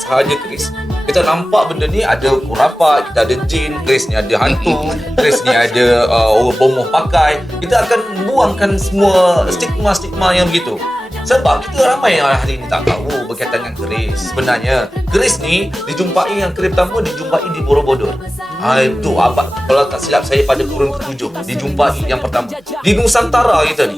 sahaja keris kita nampak benda ni ada kurapat kita ada jin keris ni ada hantu keris ni ada uh, bomoh pakai. Kita akan buangkan semua stigma-stigma yang begitu sebab kita ramai yang hari ni tak tahu berkaitan dengan keris. Sebenarnya, keris ni dijumpai yang keris pertama dijumpai di Borobudur. Ha, itu abad kalau tak silap saya pada kurun ketujuh dijumpai yang pertama. Di Nusantara kita ni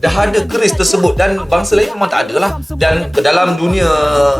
dah ada keris tersebut dan bangsa lain memang tak ada lah. Dan ke dalam dunia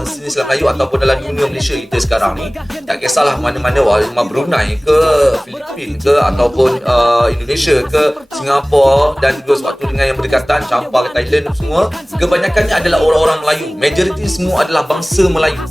seni Selat Melayu ataupun dalam dunia Malaysia kita sekarang ni tak kisahlah mana-mana walaupun Brunei ke Filipin ke ataupun uh, Indonesia ke Singapura dan juga sewaktu dengan yang berdekatan Campa ke Thailand semua kebanyakannya adalah orang-orang Melayu. Majoriti semua adalah bangsa Melayu.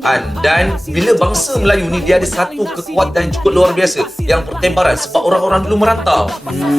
Kan? dan bila bangsa Melayu ni dia ada satu kekuatan yang cukup luar biasa. Yang pertembaran sebab orang-orang dulu merantau.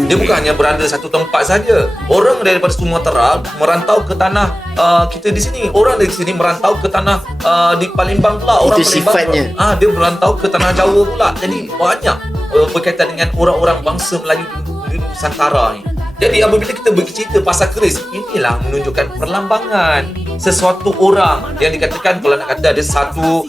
Dia bukan hanya berada satu tempat saja. Orang daripada Sumatera merantau ke tanah uh, kita di sini. Orang dari sini merantau ke tanah uh, di Palembang pula. Orang Itu Palembang sifatnya. ah dia merantau ke tanah Jawa pula. Jadi banyak uh, berkaitan dengan orang-orang bangsa Melayu di, di Nusantara ni jadi apabila kita bercerita pasal keris, inilah menunjukkan perlambangan sesuatu orang yang dikatakan kalau nak kata ada satu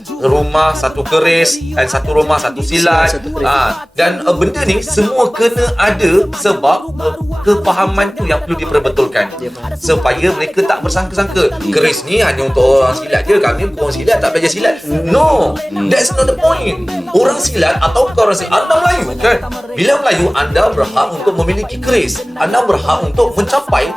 rumah, satu keris dan satu rumah, satu silat. Satu keris. Ha, dan uh, benda ni semua kena ada sebab uh, kefahaman tu yang perlu diperbetulkan. Ya. Supaya mereka tak bersangka-sangka keris ni hanya untuk orang silat je, kami bukan orang silat tak belajar silat. No, that's not the point. Orang silat atau orang silat, anda Melayu kan? Bila Melayu, anda berhak untuk memiliki keris. Anda berhak untuk mencapai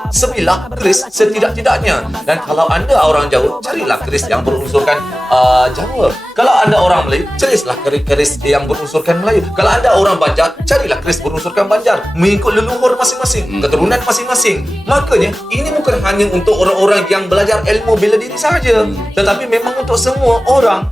sebilah keris setidak-tidaknya. Dan kalau anda orang Jawa, carilah keris yang berunsurkan uh, Jawa. Kalau anda orang Melayu, carilah keris yang berunsurkan Melayu. Kalau anda orang Banjar, carilah keris berunsurkan Banjar. Mengikut leluhur masing-masing, keturunan masing-masing. Makanya, ini bukan hanya untuk orang-orang yang belajar ilmu bela diri sahaja. Tetapi memang untuk semua orang.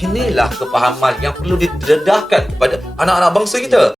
Inilah kepahaman yang perlu didedahkan kepada anak-anak bangsa kita.